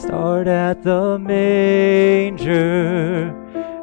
Start at the manger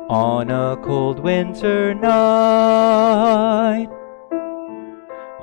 on a cold winter night.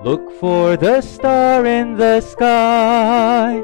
Look for the star in the sky,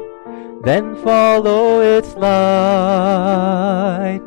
then follow its light.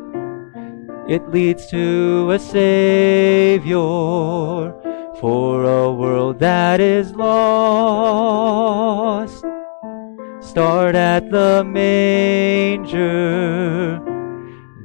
It leads to a Savior for a world that is lost. Start at the manger,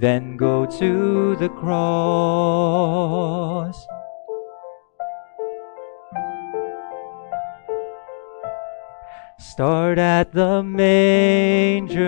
then go to the cross. Start at the manger,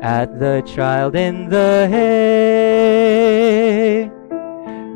at the child in the hay.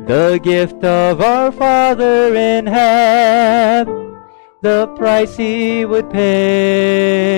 The gift of our Father in heaven, the price he would pay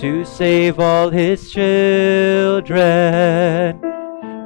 to save all his children,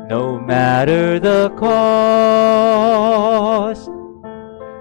no matter the cost.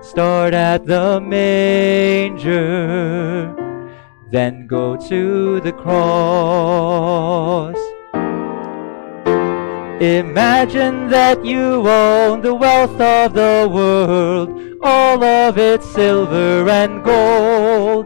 Start at the manger, then go to the cross. Imagine that you own the wealth of the world, all of it silver and gold.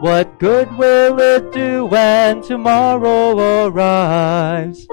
What good will it do when tomorrow arrives?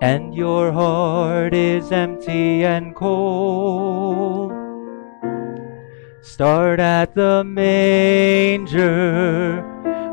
And your heart is empty and cold. Start at the manger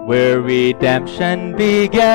where redemption began.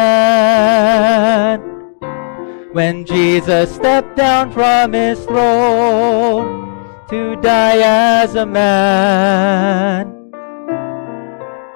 When Jesus stepped down from his throne to die as a man.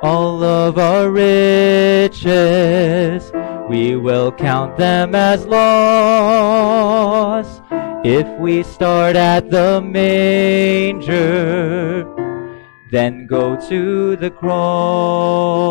All of our riches, we will count them as loss if we start at the manger, then go to the cross.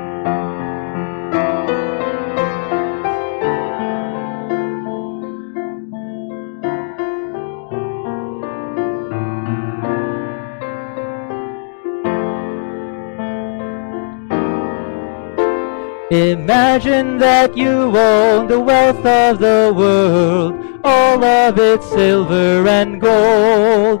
Imagine that you own the wealth of the world, all of its silver and gold.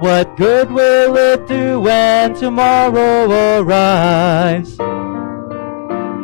What good will it do when tomorrow arrives?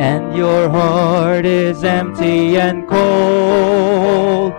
And your heart is empty and cold.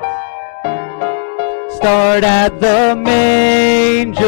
Start at the manger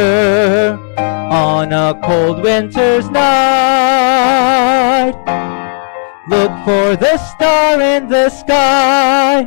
on a cold winter's night. Look for the star in the sky,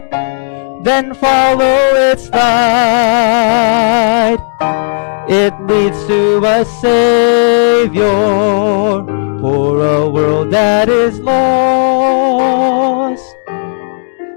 then follow its light. It leads to a Savior for a world that is lost.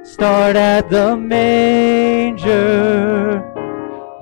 Start at the manger,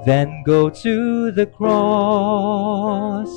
then go to the cross.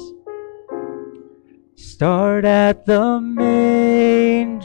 Start at the manger,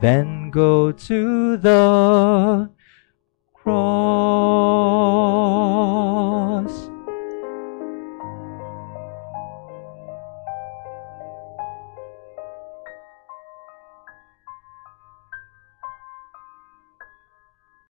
then go to the cross.